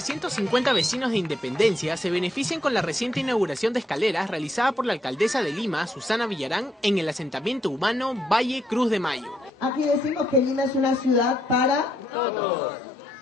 150 vecinos de Independencia se benefician con la reciente inauguración de escaleras realizada por la alcaldesa de Lima, Susana Villarán, en el asentamiento humano Valle Cruz de Mayo. Aquí decimos que Lima es una ciudad para todos.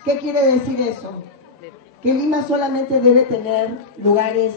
¿Qué quiere decir eso? Que Lima solamente debe tener lugares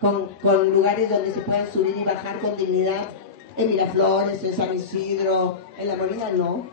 con lugares donde se puedan subir y bajar con dignidad. En Miraflores, en San Isidro, en La Molina, no.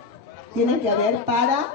Tiene que haber para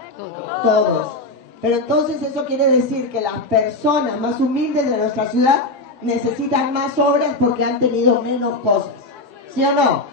todos. Pero entonces eso quiere decir que las personas más humildes de nuestra ciudad necesitan más obras porque han tenido menos cosas. ¿Sí o no?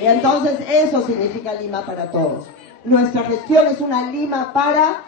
Y entonces eso significa Lima para todos. Nuestra gestión es una Lima para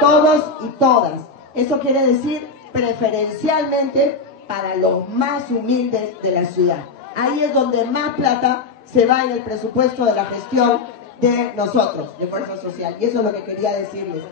todos y todas. Eso quiere decir preferencialmente para los más humildes de la ciudad. Ahí es donde más plata se va en el presupuesto de la gestión de nosotros, de Fuerza Social. Y eso es lo que quería decirles.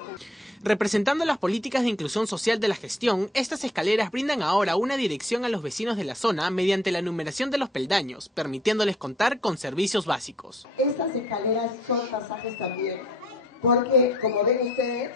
Representando las políticas de inclusión social de la gestión, estas escaleras brindan ahora una dirección a los vecinos de la zona mediante la numeración de los peldaños, permitiéndoles contar con servicios básicos. Estas escaleras son pasajes también, porque como ven ustedes,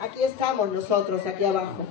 aquí estamos nosotros, aquí abajo,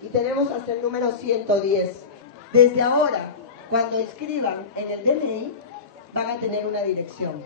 y tenemos hasta el número 110. Desde ahora, cuando escriban en el DNI, van a tener una dirección.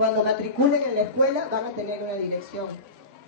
Cuando matriculen en la escuela, van a tener una dirección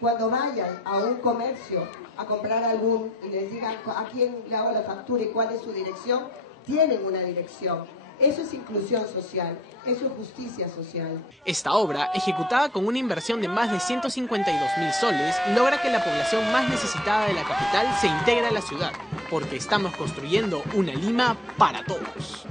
cuando vayan a un comercio a comprar algún y les digan a quién le hago la factura y cuál es su dirección, tienen una dirección. Eso es inclusión social, eso es justicia social. Esta obra, ejecutada con una inversión de más de 152 mil soles, logra que la población más necesitada de la capital se integre a la ciudad, porque estamos construyendo una Lima para todos.